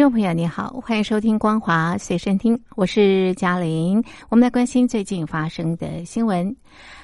众朋友，你好，欢迎收听《光华随身听》，我是嘉玲。我们来关心最近发生的新闻。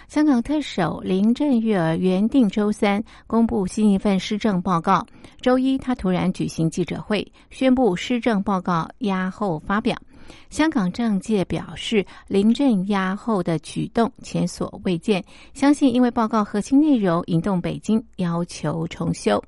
香港特首林郑月儿原定周三公布新一份施政报告，周一她突然举行记者会，宣布施政报告压后发表。香港政界表示，林郑压后的举动前所未见，相信因为报告核心内容引动北京要求重修。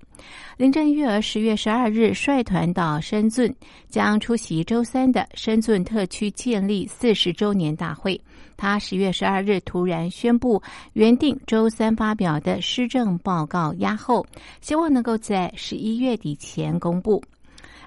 林郑月娥十月十二日率团到深圳，将出席周三的深圳特区建立四十周年大会。他十月十二日突然宣布，原定周三发表的施政报告压后，希望能够在十一月底前公布。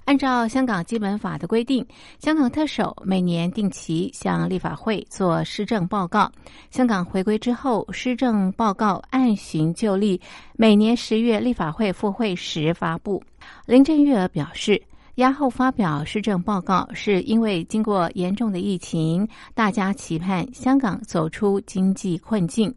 按照香港基本法的规定，香港特首每年定期向立法会做施政报告。香港回归之后，施政报告按循旧例，每年十月立法会复会时发布。林郑月娥表示，压后发表施政报告是因为经过严重的疫情，大家期盼香港走出经济困境。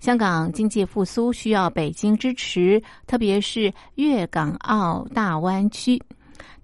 香港经济复苏需要北京支持，特别是粤港澳大湾区。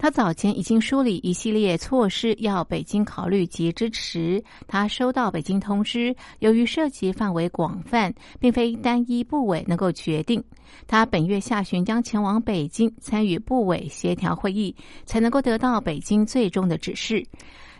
他早前已经梳理一系列措施，要北京考虑及支持。他收到北京通知，由于涉及范围广泛，并非单一部委能够决定。他本月下旬将前往北京参与部委协调会议，才能够得到北京最终的指示。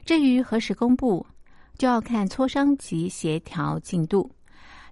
至于何时公布，就要看磋商及协调进度。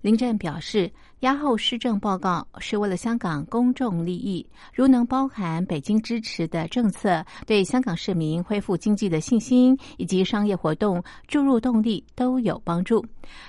林郑表示。压后施政报告是为了香港公众利益，如能包含北京支持的政策，对香港市民恢复经济的信心以及商业活动注入动力都有帮助。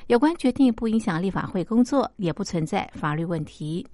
有关决定不影响立法会工作，也不存在法律问题。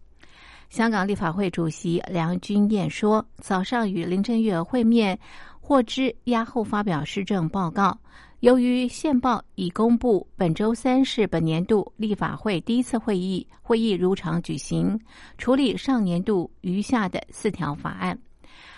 香港立法会主席梁君彦说，早上与林郑月娥会面，获知压后发表施政报告。由于宪报已公布，本周三是本年度立法会第一次会议，会议如常举行，处理上年度余下的四条法案。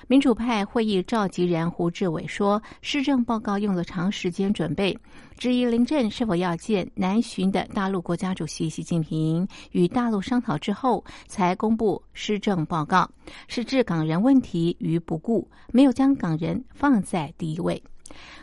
民主派会议召集人胡志伟说，施政报告用了长时间准备，质疑林郑是否要见南巡的大陆国家主席习近平，与大陆商讨之后才公布施政报告，是置港人问题于不顾，没有将港人放在第一位。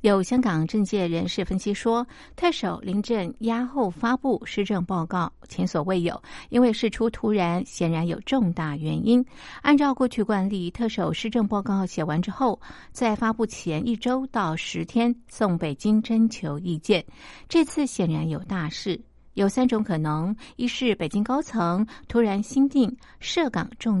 有香港政界人士分析说，特首临阵压后发布施政报告前所未有，因为事出突然，显然有重大原因。按照过去惯例，特首施政报告写完之后，在发布前一周到十天送北京征求意见。这次显然有大事，有三种可能：一是北京高层突然新定涉港重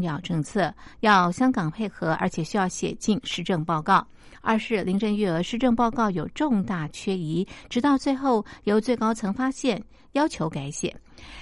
要政策，要香港配合，而且需要写进施政报告。二是林郑月娥施政报告有重大缺疑，直到最后由最高层发现，要求改写；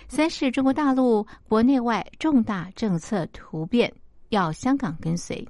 三是中国大陆国内外重大政策突变，要香港跟随，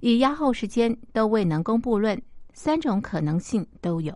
以压后时间都未能公布论，三种可能性都有。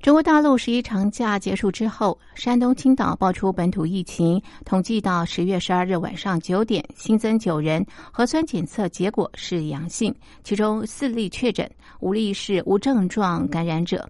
中国大陆十一长假结束之后，山东青岛爆出本土疫情，统计到十月十二日晚上九点，新增九人核酸检测结果是阳性，其中四例确诊，五例是无症状感染者。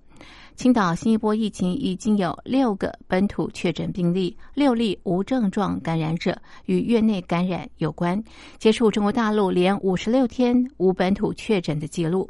青岛新一波疫情已经有六个本土确诊病例，六例无症状感染者与院内感染有关，结束中国大陆连五十六天无本土确诊的记录。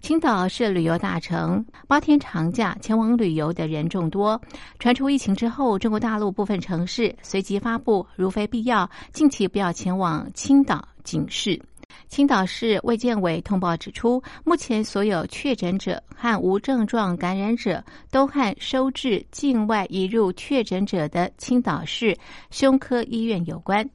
青岛是旅游大城，八天长假前往旅游的人众多。传出疫情之后，中国大陆部分城市随即发布，如非必要，近期不要前往青岛警示。青岛市卫健委通报指出，目前所有确诊者和无症状感染者都和收治境外移入确诊者的青岛市胸科医院有关。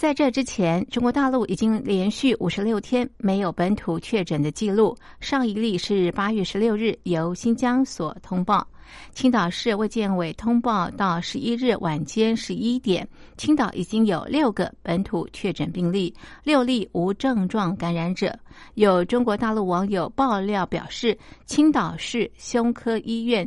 在这之前，中国大陆已经连续五十六天没有本土确诊的记录。上一例是八月十六日由新疆所通报。青岛市卫健委通报，到十一日晚间十一点，青岛已经有六个本土确诊病例，六例无症状感染者。有中国大陆网友爆料表示，青岛市胸科医院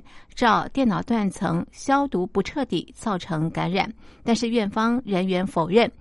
照电脑断层消毒不彻底，造成感染，但是院方人员否认。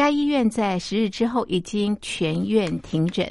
该医院在十日之后已经全院停诊。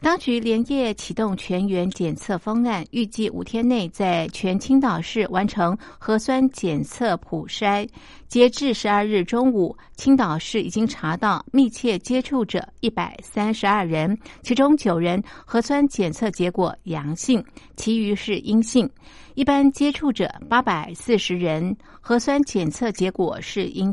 当局连夜启动全员检测方案，预计五天内在全青岛市完成核酸检测普筛。截至十二日中午，青岛市已经查到密切接触者一百三十二人，其中九人核酸检测结果阳性，其余是阴性；一般接触者八百四十人，核酸检测结果是阴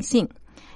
性。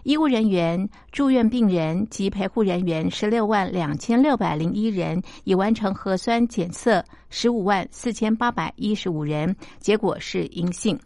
医务人员、住院病人及陪护人员十六万两千六百零一人已完成核酸检测，十五万四千八百一十五人结果是阴性。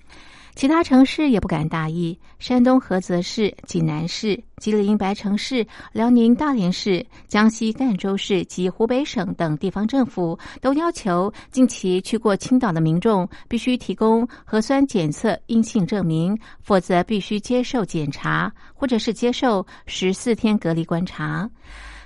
其他城市也不敢大意，山东菏泽市、济南市、吉林白城市、辽宁大连市、江西赣州市及湖北省等地方政府都要求近期去过青岛的民众必须提供核酸检测阴性证明，否则必须接受检查，或者是接受十四天隔离观察。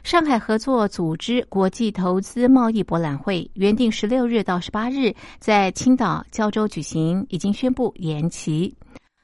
上海合作组织国际投资贸易博览会原定十六日到十八日在青岛胶州举行，已经宣布延期。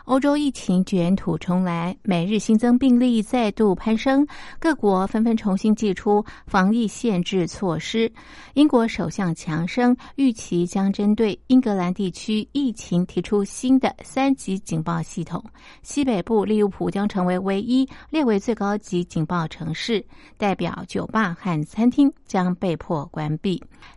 欧洲疫情卷土重来，每日新增病例再度攀升，各国纷纷重新祭出防疫限制措施。英国首相强生预期将针对英格兰地区疫情提出新的三级警报系统。西北部利物浦将成为唯一列为最高级警报城市，代表酒吧和餐厅将被迫关闭。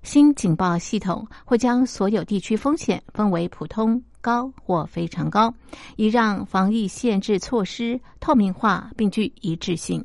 新警报系统会将所有地区风险分为普通。高或非常高，以让防疫限制措施透明化并具一致性。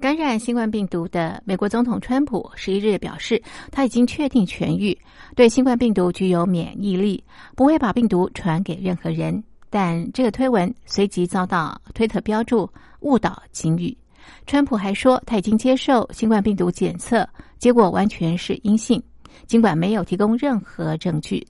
感染新冠病毒的美国总统川普十一日表示，他已经确定痊愈，对新冠病毒具有免疫力，不会把病毒传给任何人。但这个推文随即遭到推特标注误导警语。川普还说，他已经接受新冠病毒检测，结果完全是阴性。尽管没有提供任何证据，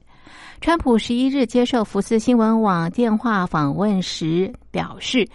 川普十一日接受福斯新闻网电话访问时表示：“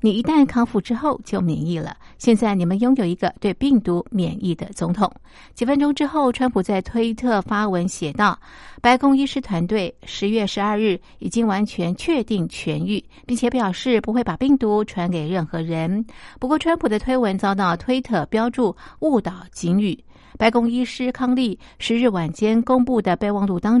你一旦康复之后就免疫了。现在你们拥有一个对病毒免疫的总统。”几分钟之后，川普在推特发文写道：“白宫医师团队十月十二日已经完全确定痊愈，并且表示不会把病毒传给任何人。”不过，川普的推文遭到推特标注误导警语。白宫医师康利十日晚间公布的备忘录当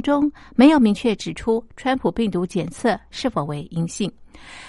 中，没有明确指出川普病毒检测是否为阴性。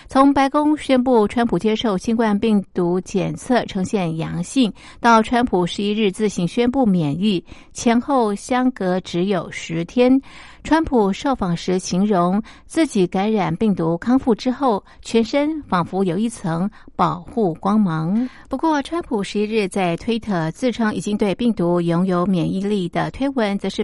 从白宫宣布川普接受新冠病毒检测呈现阳性，到川普十一日自行宣布免疫，前后相隔只有十天。川普受访时形容自己感染病毒康复之后，全身仿佛有一层保护光芒。不过，川普十一日在推特自称已经对病毒拥有免疫力的推文，则是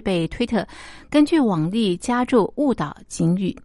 被推特根据网例加注误导警语。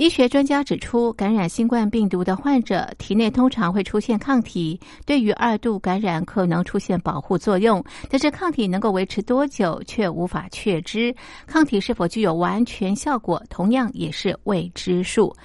医学专家指出，感染新冠病毒的患者体内通常会出现抗体，对于二度感染可能出现保护作用。但是抗体能够维持多久，却无法确知。抗体是否具有完全效果，同样也是未知数。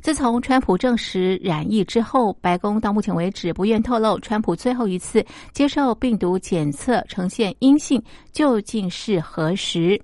自从川普证实染疫之后，白宫到目前为止不愿透露川普最后一次接受病毒检测呈现阴性究竟是何时。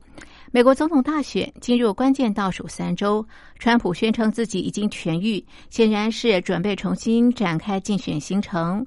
美国总统大选进入关键倒数三周，川普宣称自己已经痊愈，显然是准备重新展开竞选行程。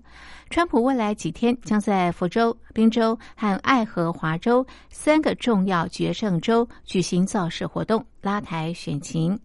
川普未来几天将在福州、宾州和爱荷华州三个重要决胜州举行造势活动，拉抬选情。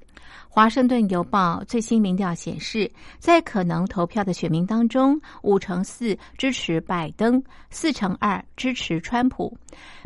华盛顿邮报最新民调显示，在可能投票的选民当中，五成四支持拜登，四成二支持川普。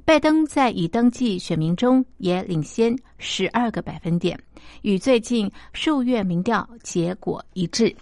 拜登在已登记选民中也领先十二个百分点，与最近数月民调结果一致。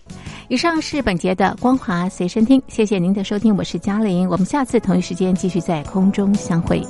以上是本节的光华随身听，谢谢您的收听，我是嘉玲，我们下次同一时间继续在空中相会。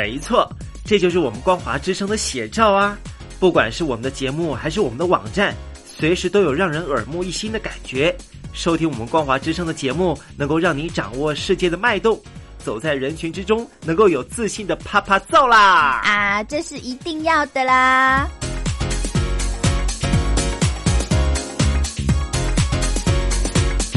没错，这就是我们光华之声的写照啊！不管是我们的节目，还是我们的网站，随时都有让人耳目一新的感觉。收听我们光华之声的节目，能够让你掌握世界的脉动，走在人群之中，能够有自信的啪啪揍啦！啊，这是一定要的啦！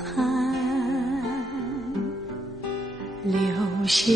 湖畔留下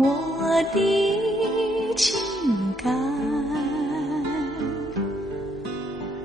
我的情感，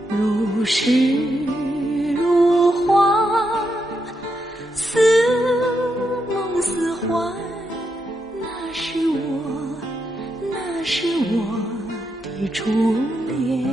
如诗如画，似梦似幻，那是我，那是我的。初恋。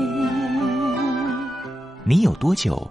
你有多久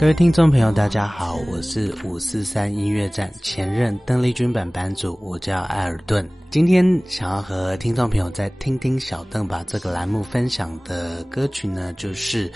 各位听众朋友，大家好，我是五四三音乐站前任邓丽君版版主，我叫艾尔顿。今天想要和听众朋友再听听小邓把这个栏目分享的歌曲呢，就是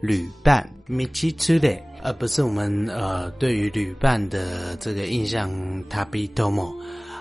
旅伴 Michi Today。而不是我们呃对于旅伴的这个印象，Tabitomo。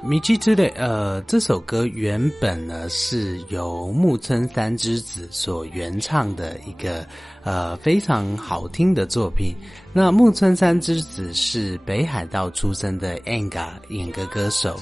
米奇之类，呃，这首歌原本呢是由木村三之子所原唱的一个呃非常好听的作品。那木村三之子是北海道出生的 Anga 演歌歌手，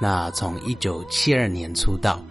那从一九七二年出道。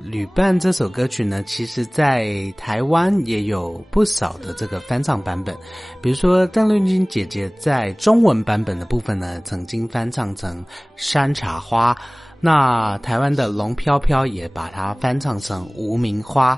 旅伴这首歌曲呢，其实在台湾也有不少的这个翻唱版本，比如说邓丽君姐姐在中文版本的部分呢，曾经翻唱成《山茶花》，那台湾的龙飘飘也把它翻唱成《无名花》，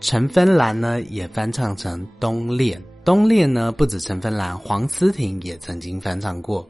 陈芬兰呢也翻唱成《冬恋》，冬恋呢不止陈芬兰，黄思婷也曾经翻唱过。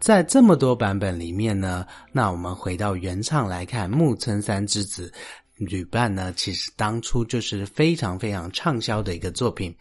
在这么多版本里面呢，那我们回到原唱来看，木村三之子。旅伴呢，其实当初就是非常非常畅销的一个作品。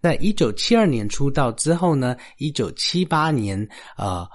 在一九七二年出道之后呢，一九七八年，呃，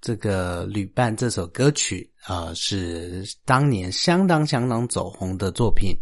这个旅伴这首歌曲，呃，是当年相当相当走红的作品。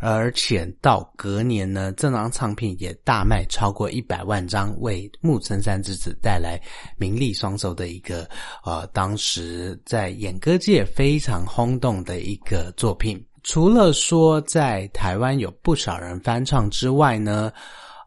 而且到隔年呢，这张唱片也大卖超过一百万张，为木村三之子带来名利双收的一个，呃，当时在演歌界非常轰动的一个作品。除了说在台湾有不少人翻唱之外呢，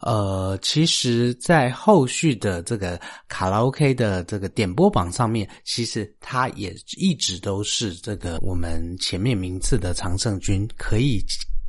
呃，其实，在后续的这个卡拉 OK 的这个点播榜上面，其实它也一直都是这个我们前面名次的常胜军，可以。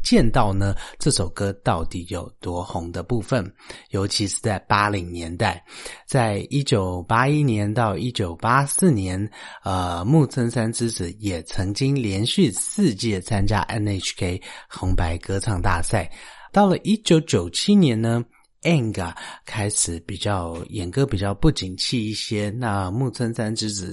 见到呢，这首歌到底有多红的部分，尤其是在八零年代，在一九八一年到一九八四年，呃，木村三之子也曾经连续四届参加 NHK 红白歌唱大赛。到了一九九七年呢，Anga 开始比较演歌比较不景气一些，那木村三之子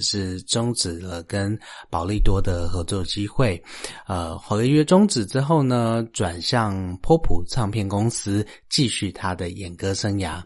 是终止了跟宝利多的合作机会，呃，合约终止之后呢，转向波普唱片公司继续他的演歌生涯。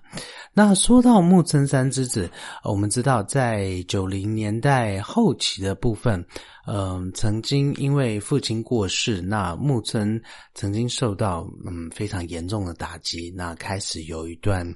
那说到木村三之子，我们知道在九零年代后期的部分。嗯，曾经因为父亲过世，那木村曾经受到嗯非常严重的打击，那开始有一段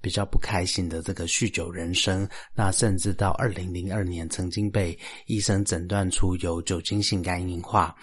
比较不开心的这个酗酒人生，那甚至到二零零二年曾经被医生诊断出有酒精性肝硬化，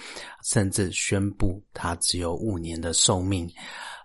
甚至宣布他只有五年的寿命。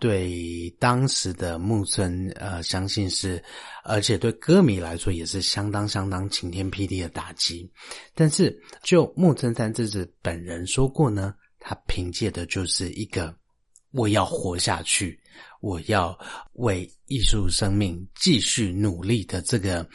对当时的木村，呃，相信是，而且对歌迷来说也是相当相当晴天霹雳的打击。但是，就木村三之子本人说过呢，他凭借的就是一个我要活下去，我要为艺术生命继续努力的这个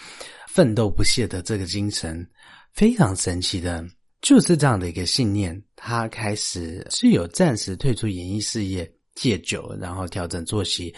奋斗不懈的这个精神，非常神奇的，就是这样的一个信念。他开始是有暂时退出演艺事业。戒酒，然后调整作息。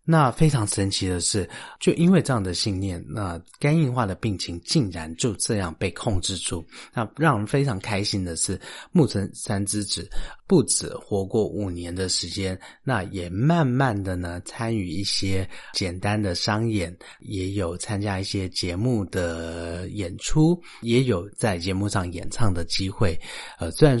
那非常神奇的是，就因为这样的信念，那肝硬化的病情竟然就这样被控制住。那让人非常开心的是，木村三之子不止活过五年的时间，那也慢慢的呢参与一些简单的商演，也有参加一些节目的演出，也有在节目上演唱的机会。呃，虽然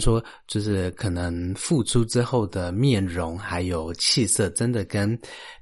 说就是可能复出之后的面容还有气色，真的跟。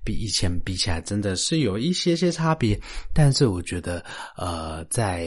比以前比起来，真的是有一些些差别。但是我觉得，呃，在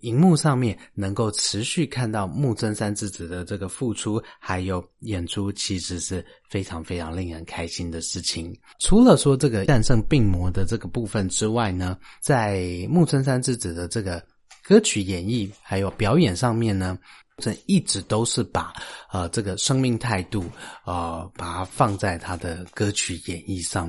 荧幕上面能够持续看到木村三之子的这个付出，还有演出，其实是非常非常令人开心的事情。除了说这个战胜病魔的这个部分之外呢，在木村三之子的这个歌曲演绎还有表演上面呢。这一直都是把呃这个生命态度呃把它放在他的歌曲演绎上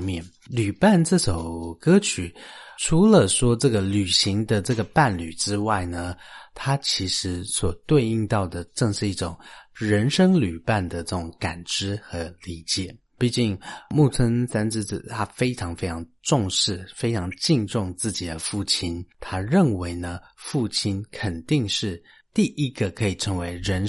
面。旅伴这首歌曲，除了说这个旅行的这个伴侣之外呢，它其实所对应到的正是一种人生旅伴的这种感知和理解。毕竟木村三之子他非常非常重视、非常敬重自己的父亲，他认为呢父亲肯定是。第一个可以成为人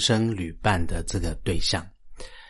生旅伴的这个对象，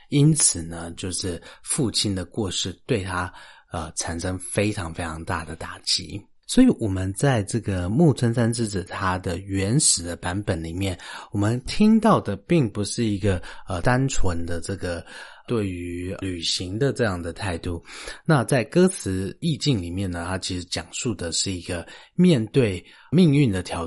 因此呢，就是父亲的过世对他呃产生非常非常大的打击。所以，我们在这个木村三之子他的原始的版本里面，我们听到的并不是一个呃单纯的这个。对于旅行的这样的态度，那在歌词意境里面呢，它其实讲述的是一个面对命运的挑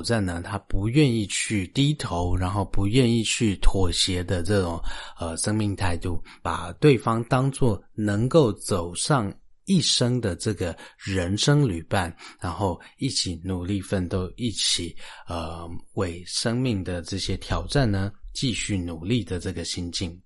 战呢，他不愿意去低头，然后不愿意去妥协的这种呃生命态度，把对方当做能够走上一生的这个人生旅伴，然后一起努力奋斗，一起呃为生命的这些挑战呢继续努力的这个心境。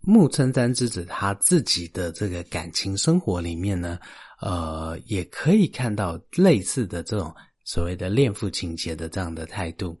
木村三之子他自己的这个感情生活里面呢，呃，也可以看到类似的这种所谓的恋父情节的这样的态度。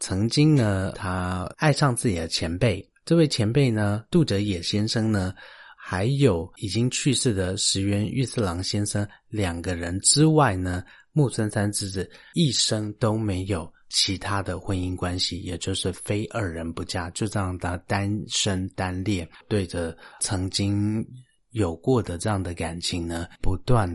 曾经呢，他爱上自己的前辈，这位前辈呢，杜哲野先生呢，还有已经去世的石原裕次郎先生两个人之外呢，木村三之子一生都没有。其他的婚姻关系，也就是非二人不嫁，就这样的单身单恋，对着曾经有过的这样的感情呢，不断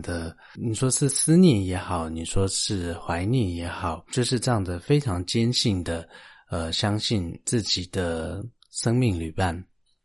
的，你说是思念也好，你说是怀念也好，就是这样的非常坚信的，呃，相信自己的生命旅伴，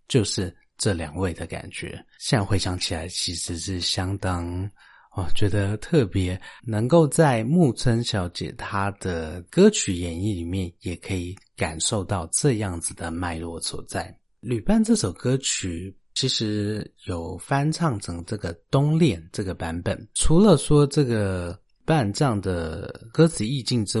就是这两位的感觉。现在回想起来，其实是相当。我觉得特别能够在木村小姐她的歌曲演绎里面，也可以感受到这样子的脉络所在。《旅伴》这首歌曲其实有翻唱成这个《冬恋》这个版本，除了说这个伴唱的歌词意境之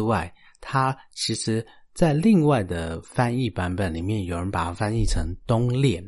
外，它其实在另外的翻译版本里面，有人把它翻译成《冬恋》。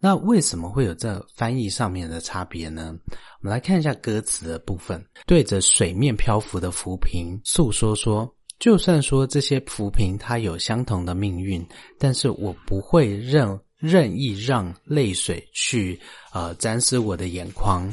那为什么会有这翻译上面的差别呢？我们来看一下歌词的部分，对着水面漂浮的浮萍诉说说，就算说这些浮萍它有相同的命运，但是我不会任任意让泪水去呃沾湿我的眼眶，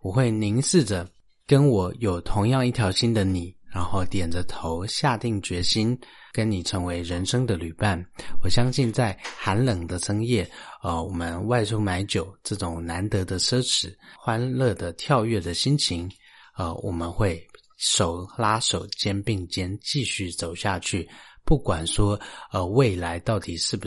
我会凝视着跟我有同样一条心的你，然后点着头下定决心跟你成为人生的旅伴。我相信在寒冷的深夜，呃，我们外出买酒这种难得的奢侈、欢乐的跳跃的心情，呃，我们会手拉手、肩并肩继续走下去。不管说，呃，未来到底是不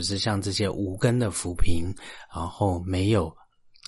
是像这些无根的浮萍，然后没有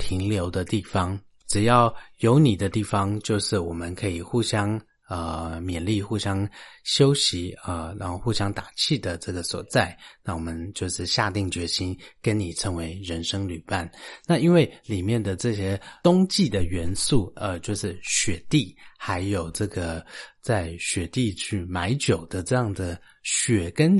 停留的地方，只要有你的地方，就是我们可以互相呃勉励、互相休息啊，然后互相打气的这个所在。那我们就是下定决心跟你成为人生旅伴。那因为里面的这些冬季的元素，呃，就是雪地，还有这个在雪地去买酒的这样的。雪跟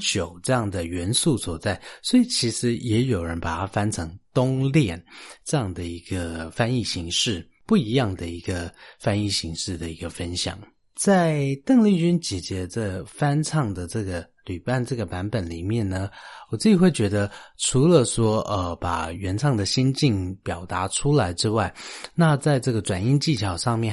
酒这样的元素所在，所以其实也有人把它翻成冬恋这样的一个翻译形式，不一样的一个翻译形式的一个分享。在邓丽君姐姐这翻唱的这个旅伴这个版本里面呢，我自己会觉得，除了说呃把原唱的心境表达出来之外，那在这个转音技巧上面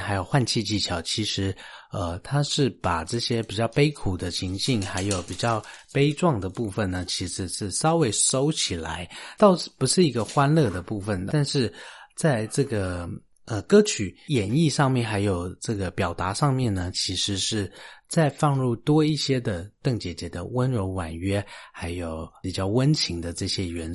还有换气技巧，其实。呃，他是把这些比较悲苦的情境，还有比较悲壮的部分呢，其实是稍微收起来，倒是不是一个欢乐的部分的。但是在这个呃歌曲演绎上面，还有这个表达上面呢，其实是。再放入多一些的邓姐姐的温柔婉约，还有比较温情的这些元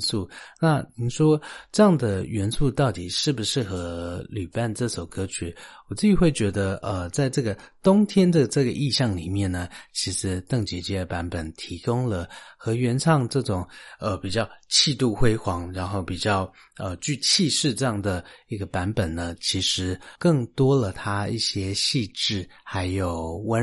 素。那您说这样的元素到底适不适合旅伴这首歌曲？我自己会觉得，呃，在这个冬天的这个意象里面呢，其实邓姐姐的版本提供了和原唱这种呃比较气度辉煌，然后比较呃具气势这样的一个版本呢，其实更多了它一些细致还有温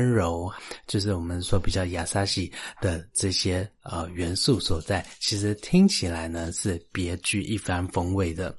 柔。就是我们说比较亚萨西的这些呃元素所在，其实听起来呢是别具一番风味的。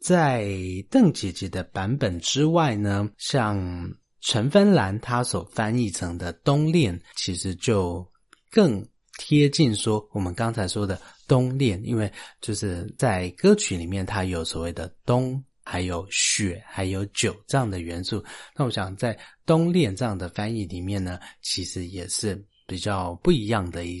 在邓姐姐的版本之外呢，像陈芬兰她所翻译成的《冬恋》，其实就更贴近说我们刚才说的冬恋，因为就是在歌曲里面它有所谓的冬。还有雪，还有酒这样的元素。那我想在冬恋这样的翻译里面呢，其实也是比较不一样的一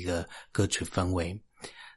个歌曲氛围。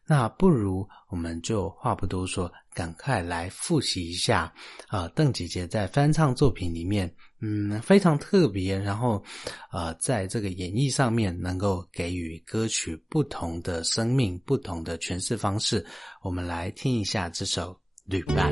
那不如我们就话不多说，赶快来复习一下啊，邓姐姐在翻唱作品里面，嗯，非常特别，然后呃，在这个演绎上面能够给予歌曲不同的生命、不同的诠释方式。我们来听一下这首《旅伴》。